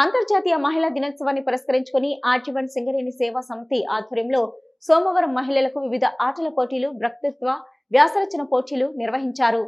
అంతర్జాతీయ మహిళా దినోత్సవాన్ని పురస్కరించుకుని ఆర్జీవన్ సింగరేణి సేవా సమితి ఆధ్వర్యంలో సోమవారం మహిళలకు వివిధ ఆటల పోటీలు వక్తృత్వ వ్యాసరచన పోటీలు నిర్వహించారు.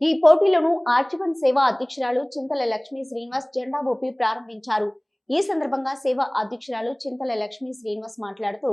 ఈ పోటీలను ఆర్జీవన్ సేవా అధ్యక్షురాలు చింతల లక్ష్మీ శ్రీనివాస్ జెండా ఊపి ప్రారంభించారు. ఈ సందర్భంగా సేవా అధ్యక్షురాలు చింతల లక్ష్మీ శ్రీనివాస్ మాట్లాడుతూ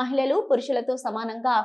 మహిళలు పురుషులతో సమానంగా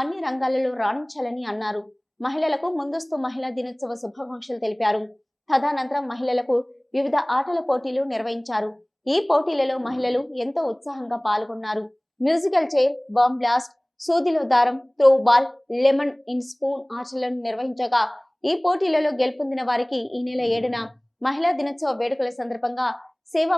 అన్ని రంగాలలో రాణించాలని అన్నారు. మహిళలకు ముందస్తు మహిళా దినోత్సవ శుభాకాంక్షలు తెలిపారు. తదనంతరం మహిళలకు వివిధ ఆటల పోటీలు నిర్వహించారు. ఈ పోటీలలో మహిళలు ఎంతో ఉత్సాహంగా పాల్గొన్నారు. మ్యూజికల్ చైర్ బాంబ్ బ్లాస్ట్ సూదిలో దారం throw ball lemon in spoon ఆటలను నిర్వహించగా ఈ పోటీలలో గెలుపొందిన వారికి ఈ నెల ఏడున మహిళా దినోత్సవ వేడుకల సందర్భంగా సేవా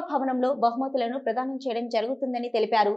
భవనంలో బహుమతులను ప్రదానం చేయడం జరుగుతుందని తెలిపారు.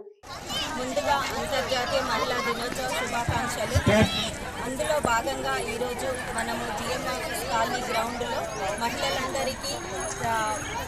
ముందుగా అంతర్జాతీయ మహిళా దినోత్సవ శుభాకాంక్షలు. అందులో భాగంగా ఈరోజు మనము జిఎంఆఫీస్ కాలనీ గ్రౌండ్లో మహిళలందరికీ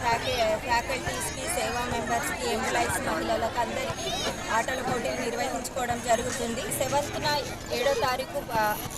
ఫ్యాక- ఫ్యాకల్టీస్కి సేవా మెంబర్స్కి ఎంప్లాయీస్ మహిళలకు అందరికీ ఆటల పోటీలు నిర్వహించుకోవడం జరుగుతుంది. సెవెంత్న ఏడో తారీఖు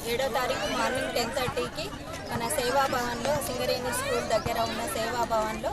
ఏడో తారీఖు మార్నింగ్ టెన్ థర్టీకి మన సేవాభవన్లో సింగరేణి స్కూల్ దగ్గర ఉన్న సేవా భవన్లో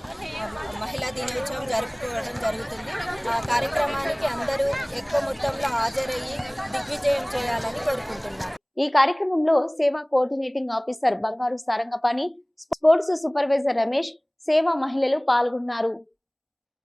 మహిళా దినోత్సవం జరుపుకోవడం జరుగుతుంది. ఆ కార్యక్రమానికి అందరూ ఎక్కువ మొత్తంలో హాజరయ్యి దిగ్విజయం చేయాలని కోరుకుంటున్నాను ఈ కార్యక్రమంలో సేవా కోఆర్డినేటింగ్ ఆఫీసర్ బంగారు సారంగపాణి స్పోర్ట్స్ సూపర్వైజర్ రమేష్ సేవా మహిళలు పాల్గొన్నారు.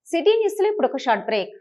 సిటీ న్యూస్లో ఇప్పుడు ఒక షార్ట్ బ్రేక్.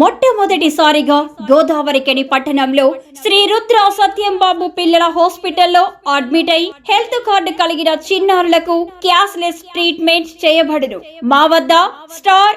మొట్టమొదటిసారిగా గోదావరికని పట్టణంలో శ్రీ రుద్ర సత్యం బాబు పిల్లల హాస్పిటల్లో అడ్మిట్ అయి హెల్త్ కార్డు కలిగిన చిన్నారులకు క్యాష్ లెస్ ట్రీట్మెంట్ చేయబడును. మా వద్ద స్టార్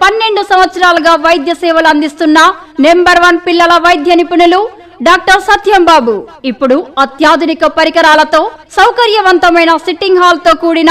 పన్నెండు సంవత్సరాలుగా వైద్య సేవలు అందిస్తున్న నెంబర్ వన్ పిల్లల వైద్య నిపుణులు డాక్టర్ సత్యం బాబు. ఇప్పుడు అత్యాధునిక పరికరాలతో సౌకర్యవంతమైన సిట్టింగ్ హాల్తో కూడిన